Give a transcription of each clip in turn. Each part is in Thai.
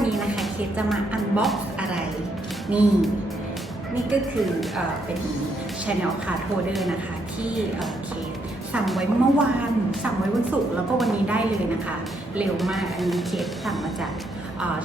วันนี้นะคะเคสจะมาอันบ็อกซ์อะไร นี่ นี่ก็คือเออเป็น Channel Card Holder นะคะที่เเคสสั่งไว้เมื่อวาน สั่งไว้วันศุกร์แล้วก็วันนี้ได้เลยนะคะ เร็วมากอันนี้เคสสั่งมาจาก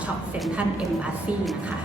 ช็อปเซ็นทรัลเอ็มบาซีนะคะ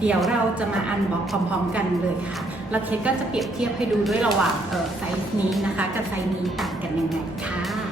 เดี๋ยวเราจะมาอันบ็อกพร้อมๆกันเลยค่ะ แล้วเคสก็จะเปรียบเทียบให้ดูด้วยระหว่างไซส์นี้นะคะ กับไซส์นี้ต่างกันยังไงค่ะ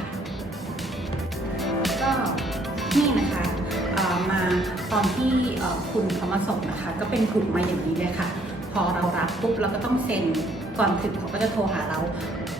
ตอนที่คุณเขามาส่งนะคะ ก็เป็นถุงมาอย่างนี้เลยค่ะ พอเรารับปุ๊บเราก็ต้องเซ็นก่อนถึงเขาก็จะโทรหาเรา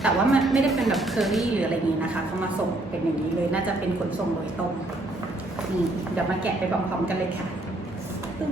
แต่ว่าไม่ได้เป็นแบบเคอรี่หรืออะไรอย่างนี้นะคะ เขามาส่งเป็นอย่างนี้เลยน่าจะเป็นขนส่งโดยตรงนี่เดี๋ยวมาแกะไปพร้อมๆกันเลยค่ะตึ้ง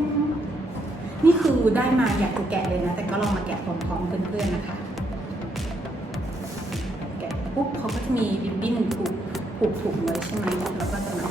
นี่คือได้มาอยากจะแกะเลยนะ แต่ก็ลองมาแกะพร้อมๆเพื่อนๆนะคะ แกะปุ๊บเขาก็จะมีบิบบิ้นผูกผูกถุงไว้ใช่ไหมแล้วก็จะมา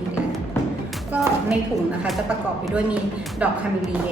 พูดอย่างนี้อีกแล้วก็ในถุงนะคะจะประกอบไปด้วยมีดอกคาเมลีเย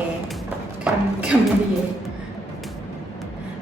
คาคาเมลีเย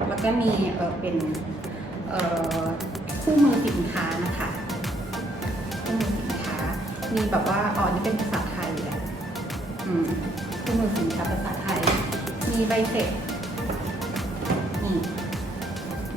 แล้วก็มีเออเป็นเอ่อคู่มือสินค้านะคะคู่มือสินค้า มีแบบว่าอ๋อนี่เป็นภาษาไทยแหละอืมคู่มือสินค้าภาษาไทย มีใบเสร็จนี่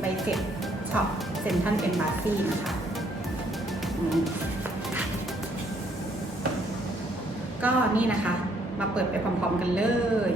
ใบเสร็จช็อปเซ็นทรัลเอ็มบาซีนะคะอืม ก็นี่นะคะ มาเปิดไปพร้อมๆกันเลย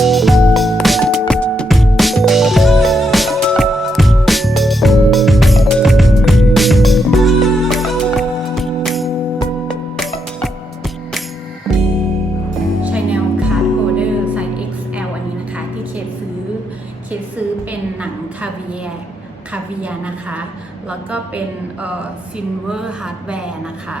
าเวียนะคะ แล้วก็เป็นเอ่อซินเวอร์ฮาร์ดแวร์นะคะ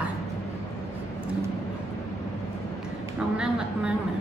น้องน่ารักมากนะ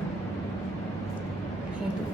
ให้ดู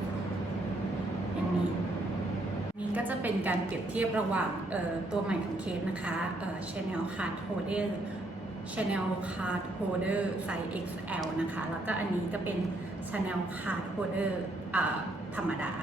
อย่างนี้นี่ก็จะเป็นการเปรียบเทียบระหว่างเอ่อตัวใหม่ของเคสนะคะเอ่อ Chanel Card Holder Chanel Card Holder ไซส์ XL นะคะ แล้วก็อันนี้ก็เป็น Chanel Card Holder อ่าธรรมดา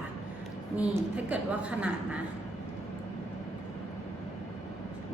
นี่ถ้าเกิดว่าขนาดนะ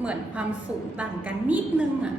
เหมือนความสูงต่างกันนิดนึงอะ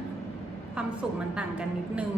ความสูงมันต่างกันนิดนึง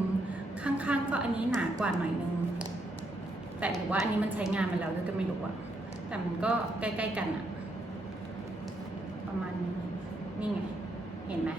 ข้างๆก็อันนี้หนากว่าหน่อยนึง แต่หรือว่าอันนี้มันใช้งานมาแล้วด้วยก็ไม่รู้อะแต่มันก็ใกล้ๆกันอะประมาณนี้นี่ไง เห็นไหม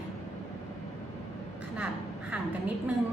ขนาดห่างกันนิดนึง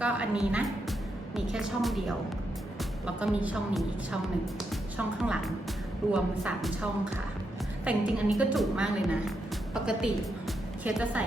ก็อันนี้นะ มีแค่ช่องเดียว แล้วก็มีช่องนี้อีกช่องหนึ่ง ช่องข้างหลัง รวมสามช่องค่ะ แต่จริงอันนี้ก็จุมากเลยนะ ปกติเคสจะใส่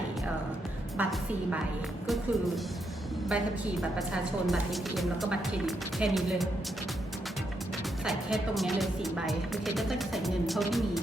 บัตรสี่ใบ ก็คือใบขับขี่บัตรประชาชน บัตร ATM แล้วก็บัตรเครดิตแค่นี้เลย ใส่แค่ตรงนี้เลยสี่ใบคือเคสก็จะใส่เงินเท่าที่มี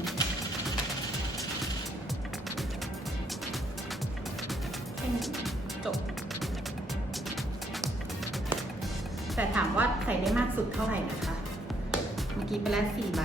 แค่นี้จบ แต่ถามว่าใส่ได้มากสุดเท่าไหร่นะคะ เมื่อกี้ไปแล้วสี่ใบ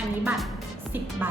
อันนี้บัตร สิบใบ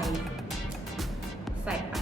ใส่ไป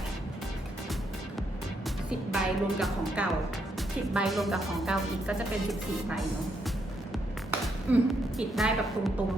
สิบใบรวมกับของเก่าสิบใบรวมกับของเก่าอีกก็จะเป็นสิบสี่ใบเนาะอืมปิดได้แบบตรง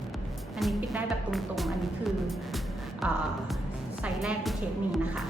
ๆ อันนี้ปิดได้แบบตรงๆ อันนี้คืออไซส์แรกที่เคสมีนะคะ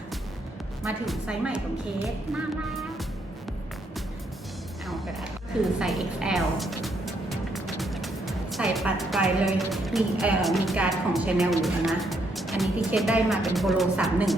มาถึงไซส์ใหม่ของเคสน่ารักเอากระดาษคือไซส์ XL ใส่ปัดไปเลยมีเอ่อมีการ์ดของ Chanel อยู่นะ นนี้ที่เคสได้มาเป็นโปโลสามหนึ่ง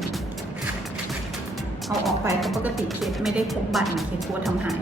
เอาออกไปเพราะปกติเคสไม่ได้พกบัตรนะเคสกลัวทำหาย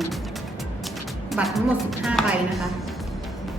บัตรทั้งหมด 15ใบนะคะ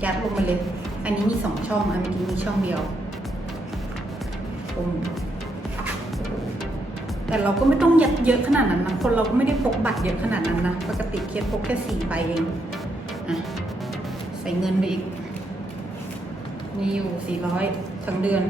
ยัดลงมาเลยอันนี้มี2ช่องอันเมื่อกี้มีช่องเดียวปุ้มแต่เราก็ไม่ต้องยัดเยอะขนาดนั้นนะคนเราก็ไม่ได้พกบัตรเยอะขนาดนั้นนะ ปกติเคสพกแค่สี่ใบเองอะใส่เงินไปอีก มีอยู่400ทั้งเดือน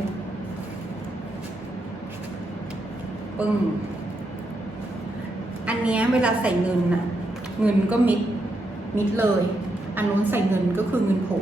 ปึ้ง อันเนี้ยเวลาใส่เงินน่ะ เงินก็มิด มิดเลย อันนู้นใส่เงินก็คือเงินโผล่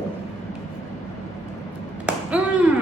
อืม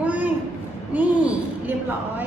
ว้ายนี่เรียบร้อย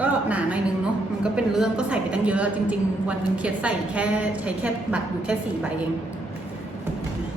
ก็หนาหน่อยนึงเนาะ มันก็เป็นเรื่องก็ใส่ไปตั้งเยอะ จริง ๆ วันนึงเคสใส่แค่ใช้แค่บัตรอยู่แค่สี่ใบเอง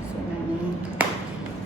ส่วนอันนี้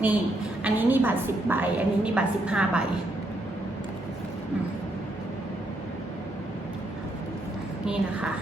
นี่ อันนี้มีบัตรสิบใบ อันนี้มีบัตรสิบห้าใบอืม นี่นะคะ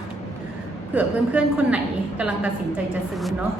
เผื่อเพื่อนๆคนไหนกำลังตัดสินใจจะซื้อเนาะ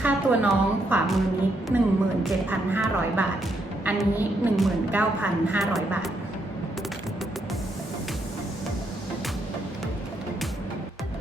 ค่าตัวน้องขวามือนี้หนึ่งหมื่นเจ็ดพันห้าร้อยบาท อันนี้หนึ่งหมื่นเก้าพันห้าร้อยบาท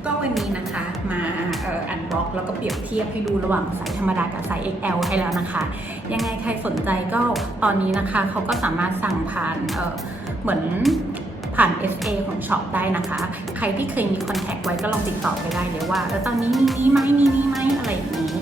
ก็วันนี้นะคะมาอันบล็อกแล้วก็เปรียบเทียบให้ดูระหว่างไซส์ธรรมดากับไซส์ XL ให้แล้วนะคะ ยังไงใครสนใจก็ตอนนี้นะคะเขาก็สามารถสั่งผ่านเเหมือน ผ่าน SA ของช็อปได้นะคะ ใครที่เคยมีคอนแทคไว้ก็ลองติดต่อไปได้เลยว่าเออตอนนี้มีนี้ไหมมีนี้ไหมอะไรอย่างนี้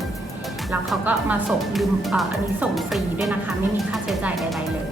แล้วเขาก็มาส่งลืมอ,อันนี้ส่งฟรีด้วยนะคะ ไม่มีค่าใช้จ่ายใดๆเลย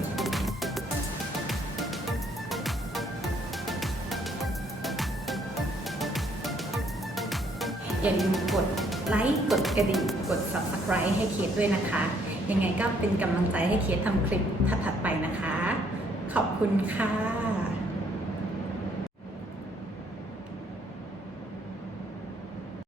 อย่าลืมกดไลค์กดกระดิ่งกด subscribe ให้เคสด้วยนะคะ ยังไงก็เป็นกำลังใจให้เคสทำคลิปถัดๆไปนะคะ ขอบคุณค่ะ